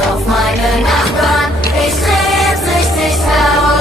auf meine Nachbarn, ich dreh jetzt richtig herum.